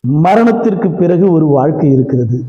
மரணத்திற்கு பிறகு ஒரு வாழ்க்கை இருக்கிறது.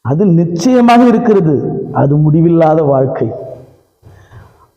அது நிச்சயமாக இருக்கிறது. அது முடிவில்லாத வாழ்க்கை.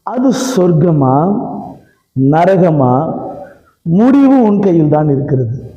அது சொர்க்கமா? நரகமா? முடிவு உன் கையில் தான் இருக்கிறது.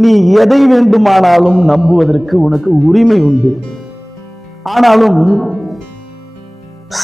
நீ எதை வேண்டுமானாலும் நம்புவதற்கு உனக்கு உரிமை உண்டு. ஆனாலும்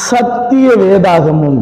சத்திய வேதாகமும்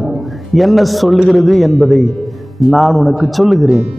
என்ன சொல்லுகிறது என்பதை நான் உனக்கு சொல்லுகிறேன்.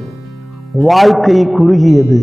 வாழ்க்கை குறுகியது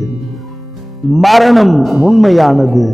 மரணம் உண்மையானது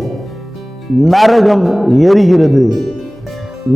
நரகம் எரிகிறது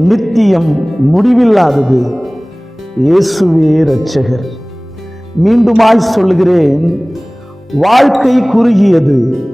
நித்தியம் முடிவில்லாதது. இயேசுவே ரட்சகர் மீண்டுமாய் சொல்லுகிறேன் வாழ்க்கை குறுகியது.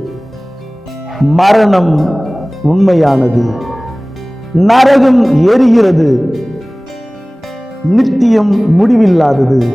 மரணம் உண்மையானது. நரகம் எரிகிறது நித்தியம் முடிவில்லாதது.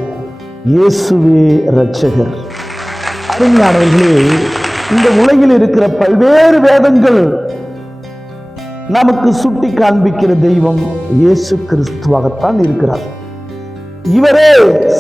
இயேசுவே ரட்சகர் அருமையானவர்களே இந்த உலகில் இருக்கிற பல்வேறு வேதங்கள் நமக்கு சுட்டி காண்பிக்கிற தெய்வம் இயேசு கிறிஸ்துவாகத்தான் இருக்கிறார். இவரே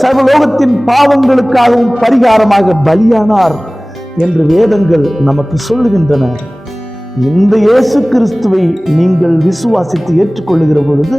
சர்வலோகத்தின் பாவங்களுக்காகவும் பரிகாரமாக பலியானார் என்று வேதங்கள் நமக்கு சொல்லுகின்றன. இந்த இயேசு கிறிஸ்துவை நீங்கள் விசுவாசித்து ஏற்றுக்கொள்ளுகிற பொழுது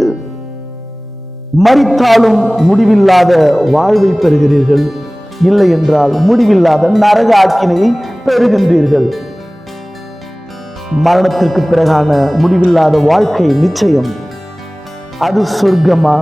மறித்தாலும் முடிவில்லாத வாழ்வை பெறுகிறீர்கள். இல்லை என்றால் முடிவில்லாத நரக ஆக்கினையை பெறுகின்றீர்கள். மரணத்திற்கு பிறகான முடிவில்லாத வாழ்க்கை நிச்சயம். அது சொர்க்கமா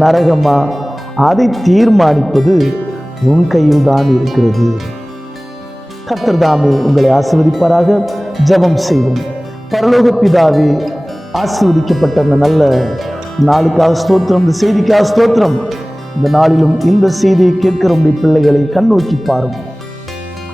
நரகமா அதை தீர்மானிப்பது உன் கையில் தான் இருக்கிறது. கர்த்தர் தாமே உங்களை ஆசிர்வதிப்பாராக. ஜெபம் செய்வோம். பரலோக பிதாவே ஆசீர்வதிக்கப்பட்ட அந்த நல்ல நாளுக்காக ஸ்தோத்திரம் இந்த செய்திக்காக ஸ்தோத்திரம். இந்த நாளிலும் இந்த செய்தியை கேட்கிற உடைய பிள்ளைகளை கண்ணோக்கி பாரும்.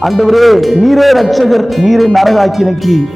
ஆண்டவரே நீரே ரட்சகர் நீரே நரகாக்கினைக்கு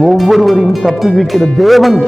ஒவ்வொருவரையும் தப்பிவிக்கிற தேவன்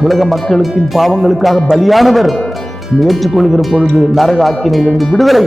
உலக மக்களுக்கின் பாவங்களுக்காக பலியானவர். ஏற்றுக்கொள்கிற பொழுது நரக ஆக்கினையிலிருந்து விடுதலை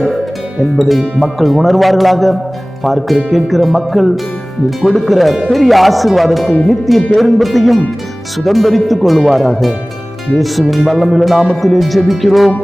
என்பதை மக்கள் உணர்வார்களாக. பார்க்கிற கேட்கிற மக்கள் கொடுக்கிற பெரிய ஆசீர்வாதத்தை நித்திய பேரின்பத்தையும் சுதந்திரித்துக் கொள்வாராக இயேசுவின் வல்லமில்ல நாமத்திலே ஜெபிக்கிறோம்.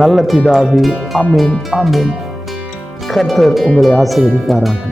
நல்ல பிதாவி அமீன் அமீன் கர்த்தர் உங்களை ஆசீர்வதிப்பாராக.